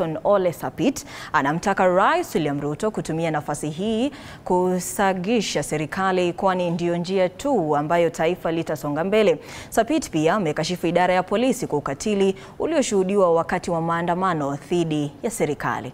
Gaston Ole Sapit anamtaka Rais William Ruto kutumia nafasi hii kusagisha serikali kwani ndiyo njia tu ambayo taifa litasonga mbele. Sapit pia amekashifu idara ya polisi kwa ukatili ulioshuhudiwa wakati wa maandamano dhidi ya serikali.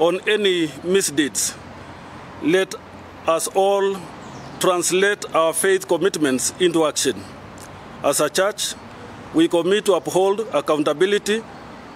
on any misdeeds. Let us all translate our faith commitments into action. As a church, we commit to uphold accountability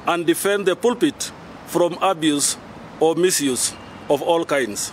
and defend the pulpit from abuse or misuse of all kinds.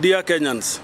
Dear Kenyans,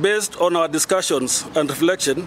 based on our discussions and reflection,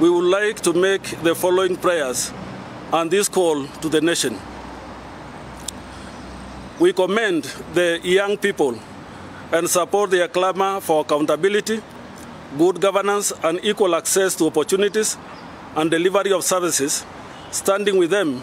we would like to make the following prayers and this call to the nation. We commend the young people and support their clamor for accountability, good governance, and equal access to opportunities and delivery of services. Standing with them,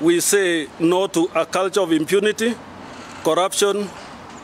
we say no to a culture of impunity, corruption,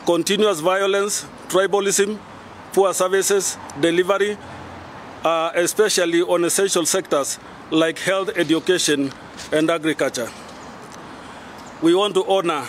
continuous violence, tribalism, poor services, delivery, uh, especially on essential sectors like health, education, and agriculture. We want to honor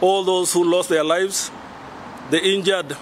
all those who lost their lives, the injured,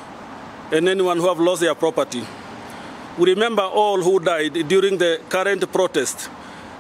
and anyone who have lost their property. We remember all who died during the current protest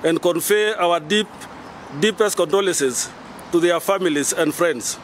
and convey our deep, deepest condolences to their families and friends.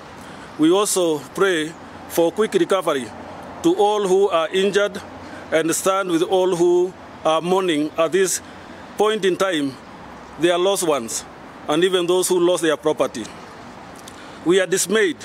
We also pray for quick recovery to all who are injured and stand with all who are mourning at this point in time their lost ones and even those who lost their property. We are dismayed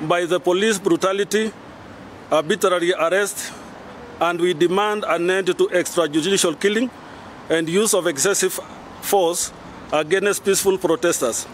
by the police brutality, arbitrary arrest, and we demand an end to extrajudicial killing and use of excessive force against peaceful protesters.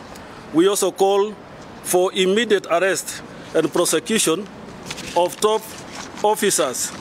We also call for immediate arrest and prosecution of top officers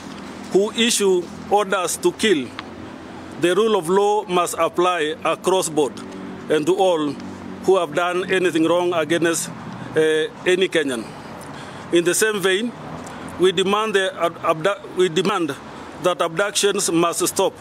who issue orders to kill. The rule of law must apply across board and to all who have done anything wrong against uh, any Kenyan. In the same vein, we demand, we demand that abductions must stop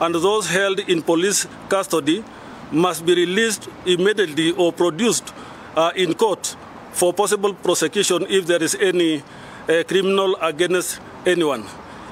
and those held in police custody must be released immediately or produced uh, in court for possible prosecution if there is any uh, criminal against anyone.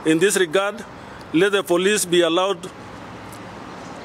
In this regard, let the police be allowed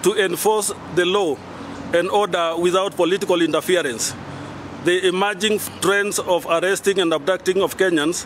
to enforce the law and order without political interference. The emerging trends of arresting and abducting of Kenyans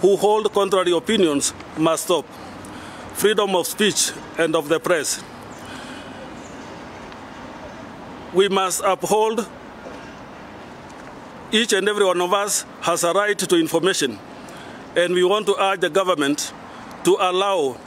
who hold contrary opinions must stop. Freedom of speech and of the press. We must uphold each and every one of us has a right to information, and we want to urge the government to allow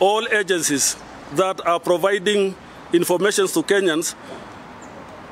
all agencies that are providing information to Kenyans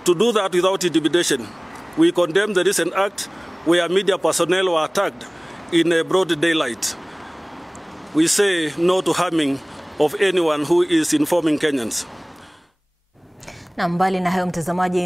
to do that without intimidation. We condemn the recent act where media personnel were attacked in a broad daylight. We say no to harming of anyone who is informing Kenyans. Na mbali na hayo mtazamaji